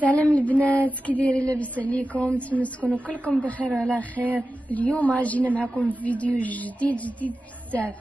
سلام البنات كي دايرين لاباس عليكم؟ نتمنى تكونوا كلكم بخير وعلى خير. اليوم جينا معكم في فيديو جديد جديد بزاف.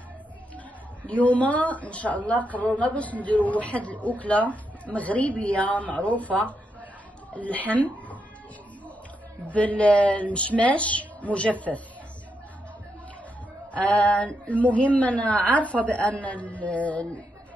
اليوم إن شاء الله قررنا باش نديروا واحد الأكلة مغربية معروفة اللحم بالمشماش مجفف. آه المهم أنا عارفة بأن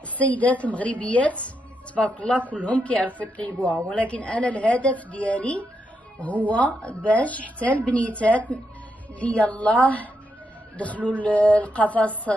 السيدات المغربيات تبارك الله كلهم كيعرفوا يطيبوها. ولكن أنا الهدف ديالي هو باش حتى البنيتات اللي يلاه دخلوا القفص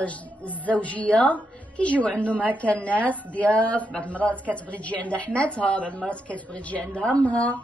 الزوجية كيجيو عندهم هكا الناس ضياف. بعض المرات كتبغي تجي عندها حماتها بعض المرات كتبغي تجي عندها امها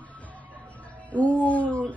و...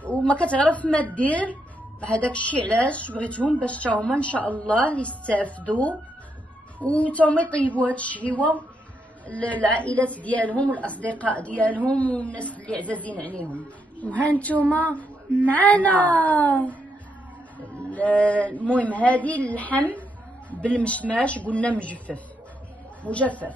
وما كتعرف ما دير. هذاك الشيء علاش بغيتهم؟ باش حتى هما إن شاء الله يستافدوا. وتاهما يطيبوا هاد الشهيوة. العائلات ديالهم والأصدقاء ديالهم والناس اللي عزازين عليهم. وها نتوما معانا. المهم هذه اللحم بالمشماش قلنا مجفف. مجفف.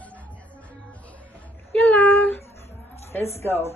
يلا. Let's go.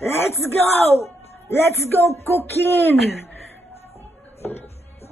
Let's go. Let's go cooking.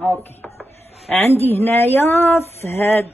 OK عندي هنايا في هاد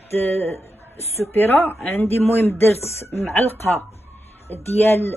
السوبيرة عندي مهم درت معلقة ديال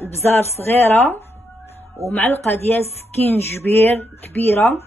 البزار صغيرة ومعلقة ديال سكينجبير كبيرة.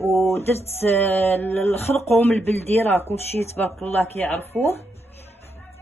ودرت الخرقوم البلدي راه كلشي تبارك الله كيعرفوه.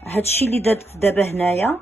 هادشي اللي درت دابا هنايا.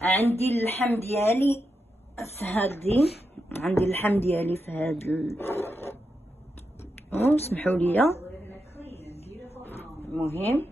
عندي اللحم ديالي في هادي. عندي اللحم ديالي في هاد ال... سمحوا لي المهم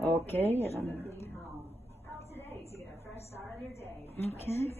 OK غن... أوكي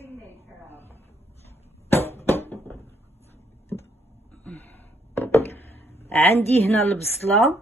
عندي هنا البصلة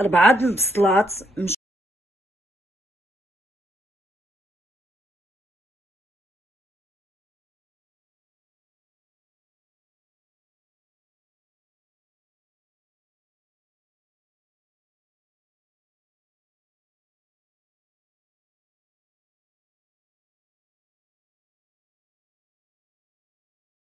أربعة البصلات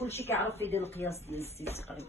كلشي كيعرف يدير القياس ديال الزيت تقريبا.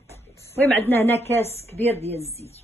المهم عندنا هنا كاس كبير ديال الزيت.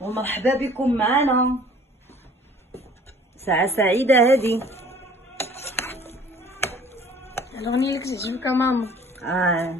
ومرحبا بكم معنا ساعة سعيدة هذه. الاغنيه اللي كتعجبك ماما آه.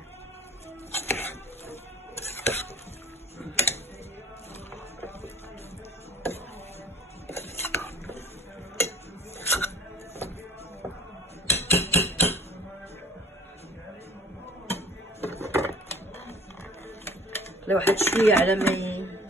لو واحد شوية على ما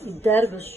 يدار باش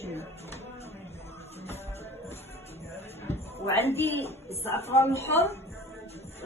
وعندي الزعفران الحر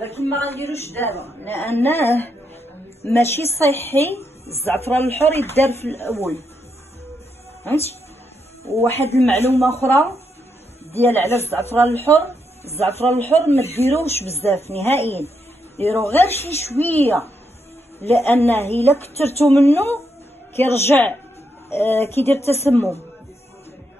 لكن ما غنديروش دابا. لأنه ماشي صحي الزعفران الحر يدار في الأول. فهمتي وواحد المعلومة أخرى ديال على الزعفران الحر الزعفران الحر ما ديروش بزاف نهائيا. ديروا غير شي شوية لأنه إلا كثرتو منه كيرجع آه كيدير تسمم.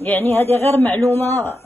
يعني هذه غير معلومة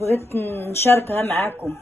بغيت نشاركها معاكم.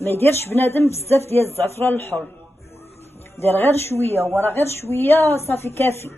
ما يديرش بنادم بزاف ديال الزعفران الحر. دير غير شوية ورا غير شوية صافي كافي.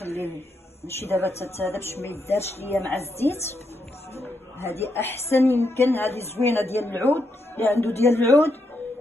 خليه ماشي دابا هذا باش ما يدارش ليا مع الزيت. هذه أحسن يمكن هذه زوينة ديال العود اللي عنده ديال العود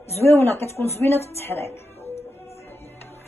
زويونه كتكون زوينة في التحراك.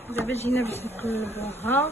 دابا جينا باش نقلبوها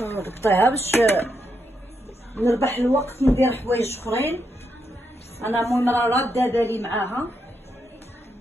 نغطيها باش نربح الوقت ندير حوايج أخرين. أنا المهم راه راده بالي معاها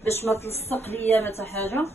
باش ما تلصق ليا ما حتى حاجة.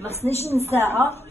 ما خصنيش نساها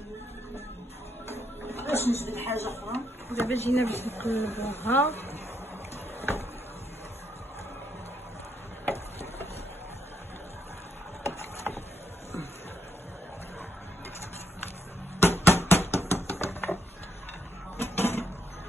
باش نجبد حاجة أخرى؟ دابا جينا باش نقلبوها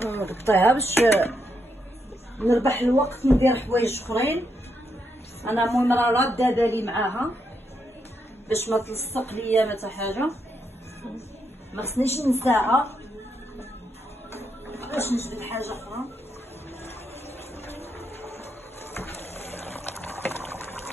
نغطيها باش نربح الوقت ندير حوايج أخرين. أنا المهم راه راده بالي معاها باش ما تلصق ليا ما حتى حاجة. ما خصنيش نساها. باش نجبد حاجة أخرى؟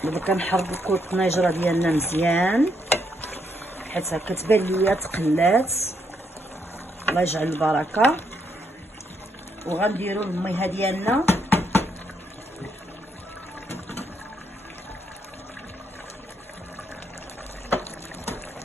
دابا كنحركو الطنيجره ديالنا مزيان حيت هكا تبان ليا تقلات. الله يجعل البركة. وغنديروا الميها ديالنا.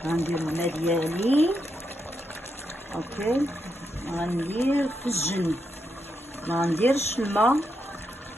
غندير الماء ديالي. أوكي. غندير في الجنب ما غنديرش الماء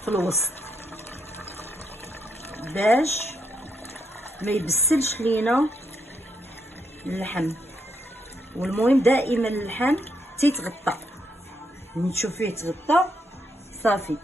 في الوسط. باش ما يبسلش لينا اللحم. والمهم دائما اللحم تيتغطى. ملي تشوفيه تغطى صافي.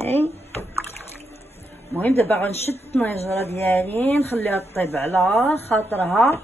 أي. المهم دابا غنشد الطنيجره ديالي نخليها طيب على خاطرها.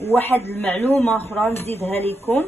واحد المعلومة أخرى نزيدها لكم.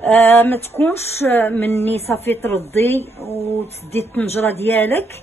آه ما تكونش مني صافي ترضي وتسدي الطنجرة ديالك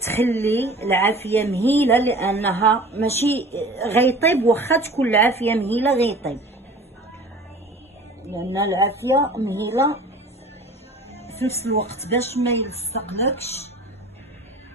تخلي العافية مهيلة لأنها ماشي غيطيب واخا تكون العافية مهيلة غيطيب. لأن العافية مهيلة في نفس الوقت باش ما يلصقلكش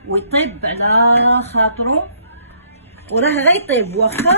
ويطيب على خاطرو. وراه غيطيب. واخا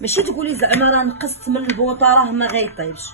ماشي تقولي زعما راه نقصت من البوطة راه ما غيطيبش.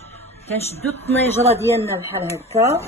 كنشدو الطنيجرة ديالنا بحال هكا.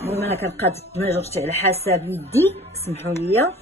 المهم أنا كنقاد طنجرتي على حسب يدي. سمحوا لي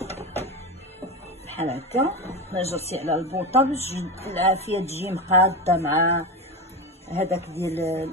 بحال هكا. طنجرتي على البوطة باش العافية تجي مقادة مع هذاك ديال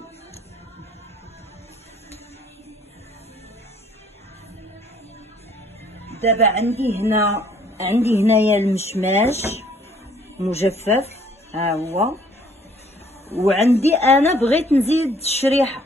دابا عندي هنا عندي هنايا المشماش مجفف ها هو. وعندي أنا بغيت نزيد الشريحة.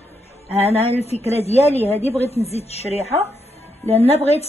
أنا الفكرة ديالي هذه بغيت نزيد الشريحة لأن بغيت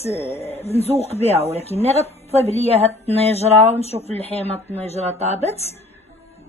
نزوق بها. ولكن ملي غطيب ليا هاد الطنيجرة ونشوف اللحيمة الطنيجرة طابت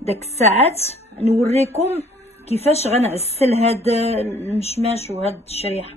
داك الساعات نوريكم كيفاش غنعسل هاد المشماش وهاد الشريحة.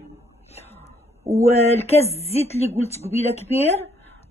والكاس الزيت اللي قلت قبيلة كبير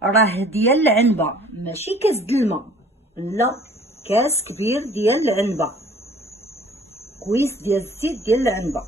راه ديال العنبة ماشي كاس د الماء. لا كاس كبير ديال العنبة. كويس ديال الزيت ديال العنبة.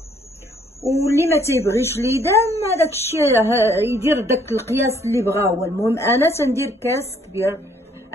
واللي ما تيبغيش ليدام هذاك الشيء يدير داك القياس اللي بغا هو. المهم أنا تندير كاس كبير.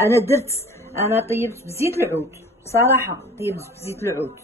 أنا درت أنا طيبت بزيت العود. صراحة طيبت بزيت العود.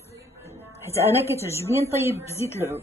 حيت أنا كتعجبني نطيب بزيت العود.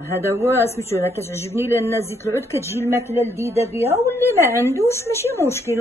هذا هو سميتو أنا كتعجبني لأن زيت العود كتجي الماكلة لذيذه بها واللي ما عندوش ماشي مشكل.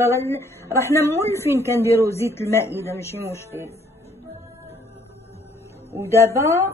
راه حنا مولفين كنديرو زيت المائدة؟ ماشي مشكل. ودابا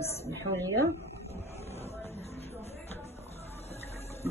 اسمحوا لي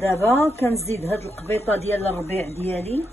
دابا كنزيد هاد القبيطة ديال الربيع ديالي.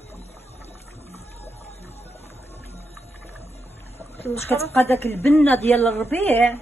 كتبقى داك البنة ديال الربيع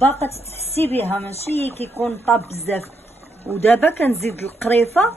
باقا تتحسي بها ماشي كيكون طاب بزاف. ودابا كنزيد القريفة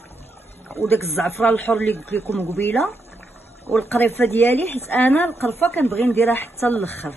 وداك الزعفران الحر اللي قلت لكم قبيلة والقريفة ديالي حيت أنا القرفة كنبغي نديرها حتى الآخر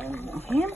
المهم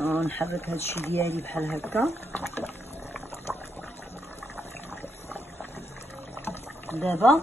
نحرك هادشي ديالي بحال هكا. دابا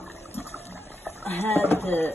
هاد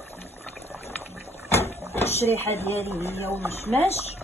الشريحة ديالي هي والمشماش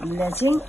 بلاتي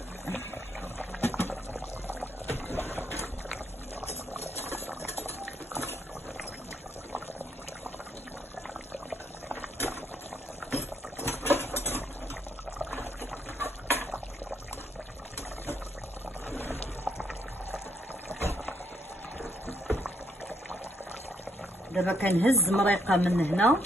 دابا كنهز مريقة من هنا.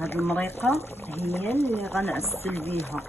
هاد المريقة هي اللي غنعسل بيها.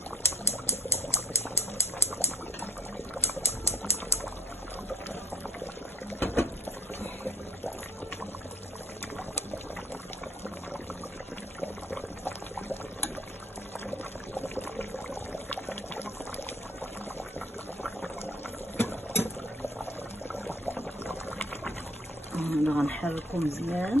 غنحركو مزيان.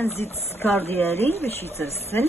كنزيد السكر ديالي باش يترسل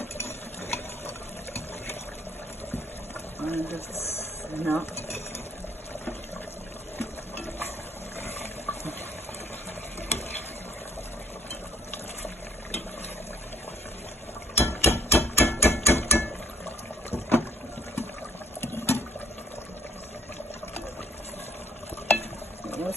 درت هنا.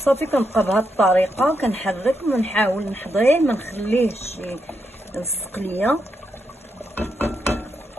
صافي كنبقى بهاد الطريقة كنحرك ونحاول نحضيه ما نخليهش يلصق ليا.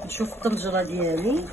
نشوف الطنجرة ديالي.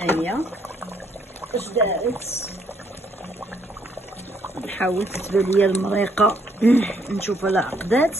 هي اش دارت؟ نحاول تتبان ليا المريقة. نشوف لا عقدات.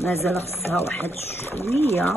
مازال خصها واحد شوية.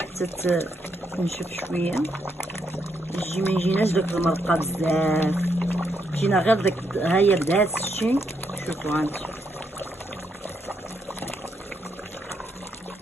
حتى تنشف شوية. يجي ما يجيناش داك المرقة بزاف. جينا غير ها هي بدات شتي شوفوا هانتي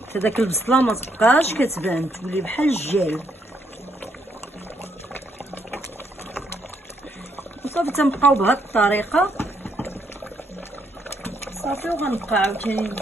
حتى داك البصلة ما تبقاش كتبان تولي بحال الجيل. وصافي تنبقاو بهاد الطريقة. صافي وغنبقى عاوتاني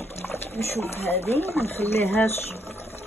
نشوف هذه ما نخليهاش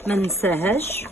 ما ننساهاش.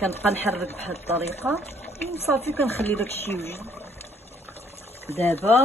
كنبقى نحرك بهاد الطريقة. وصافي كنخلي داكشي يوجد دابا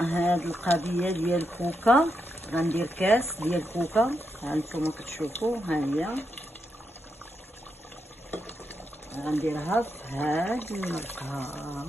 هاد القضية ديال الكوكا غندير كاس ديال الكوكا ها نتوما كتشوفوا ها هي. غنديرها في هاد المرقة.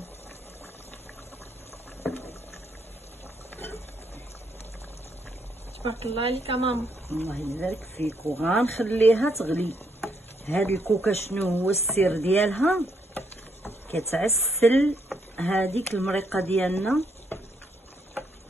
تبارك الله عليك ماما. الله يبارك فيك. وغنخليها تغلي. هاد الكوكا شنو هو السر ديالها؟ كتعسل هذيك المريقة ديالنا.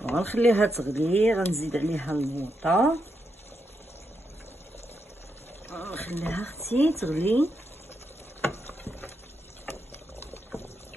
وغنخليها تغلي غنزيد عليها الموطه غنخليها أختي تغلي.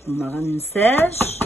وما غنساش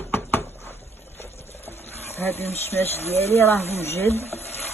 هاد المشماش ديالي راه موجد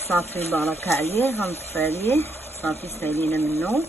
صافي بركه عليه غنطفي عليه. صافي سالينا منه.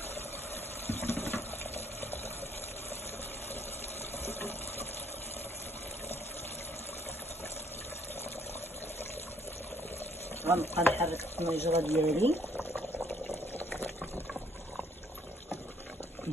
غنبقى نحرك الطنجره ديالي.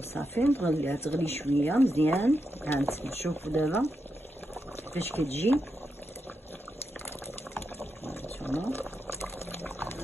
صافي نغليها تغلي شوية مزيان. هانت شوفوا دابا. كيفاش كتجي؟ هانتوما.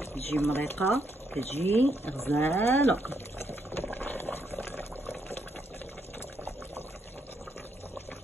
كتجي مريقة كتجي غزالة.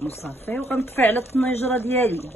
وصافي وغنطفي على الطنجره ديالي.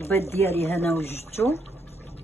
البيض ديالي هنا وجدتو.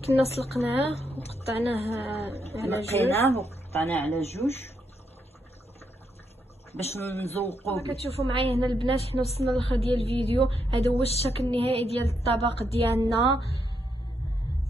كنا سلقناه وقطعناه على جوج. نقيناه وقطعناه على جوج. باش نزوقوه كتشوفوا معايا هنا البنات حنا وصلنا للاخر ديال الفيديو. هذا هو الشكل النهائي ديال الطبق ديالنا.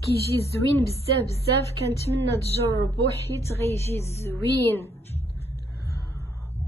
كيجي زوين بزاف بزاف. كنتمنى تجربوا حيت غيجي زوين.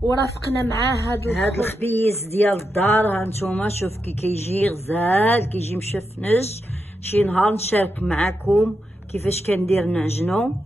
ورافقنا معاه هاد هاد الخبيز ديال الدار ها نتوما شوف كي كيجي غزال كيجي مشفنج. شي نهار نشارك معاكم كيفاش كندير نعجنو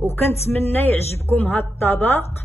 وكنتمنى يعجبكم هاد الطبق.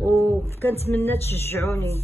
وكنتمنى تشجعوني.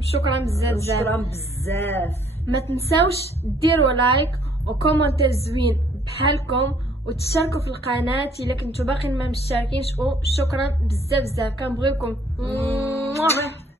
شكرا بزاف شكرا بزاف. ما تنساوش ديروا like و commentaire زوين بحالكم. وتشاركوا في القناة. إلا كنتو باقيين ما مشتركينش. وشكرا بزاف بزاف. كنبغيكم.